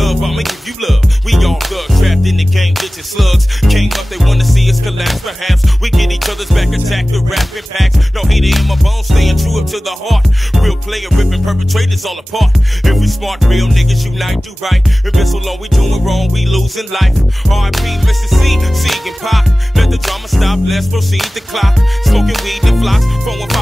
love, I'ma give you love. We all thugs trapped in the game, bitches slugs. Came up, they wanna see us collapse. Perhaps we get each other's back, attack the rap impacts. No hate in my bones, staying true up to the heart. Real player ripping perpetrators all apart. If we smart, real niggas unite, do right. If it's alone, we doing wrong, we losing life. R.I.P. Mr. C, Seeking Pop. Let the drama stop, let's proceed the clock. Smoking weed and floss, with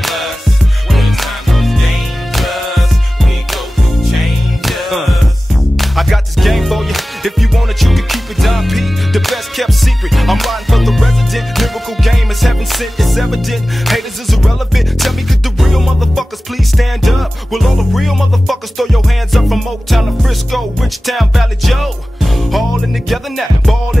I got this game for you. If you want it, you can keep it down, P. The best kept secret. I'm riding for the resident. Lyrical game is heaven sent. It's evident. Haters is irrelevant. Tell me, could the real motherfuckers please stand up? Will all the real motherfuckers throw your hands up from Oaktown to Frisco, Richtown, Vallejo? All in together now. Balling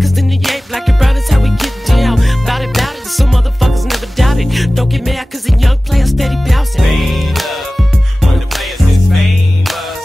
Cause then the yay, black and brown is how we get down. Bout it, bout it, some motherfuckers never doubt it. Don't get mad cause a young player steady bouncing. Vain love, where the players is famous.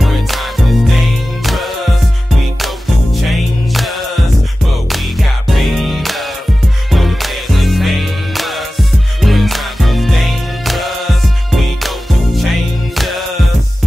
Where times is dangerous. We go through changes, but we got pain love. Where the players is famous. Where times is dangerous. We go through changes.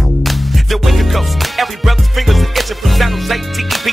the Wicked Coast. Every brother's fingers are itching from San Jose, up to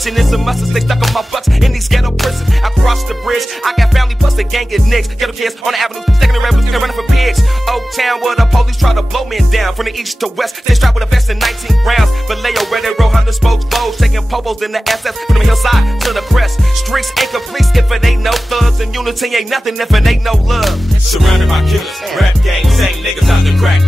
that keeps pitching. It's a must stay stuck on my bucks in these ghetto prisons. I crossed the bridge. I got family plus the gang is nicks. Ghetto kids on the avenue, sticking the rebels and running for pigs. Oak Town where the police try to blow men down. From the east to west, they strap with a vest in 19 rounds. Vallejo, they roll Honda spokes, bows, taking popos in the SS from the hillside to the crest. Streets ain't complete if it ain't no thugs, and unity ain't nothing if it ain't no love. Surrounded by killers, rap gang, same niggas out the crack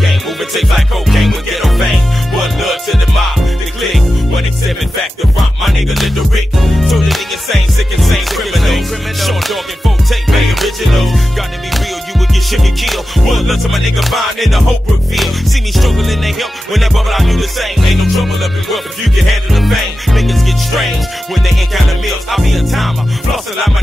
game. Moving tapes like cocaine with ghetto fame. One love to the mob, the click. One exhibit romp my nigga Rick. Totally insane, sick insane criminals. Sean Dog and Folk Tape, Bay originals. Gotta be real, you would get shook and killed. One love to my nigga Vine in the Holbrook field. See me struggling, they help. When they I do the same. Ain't no trouble up in wealth if you can handle the fame. Niggas get strange when they encounter meals. I'll be a timer, flossing like my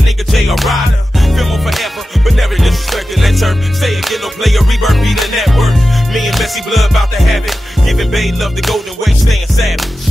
nigga Jay a rider. Film on forever, but never disrespecting that turf. Stay again, no player, rebirth, be the network. Me and Messy Blood about to have it. Giving Bay love the golden way, staying savage.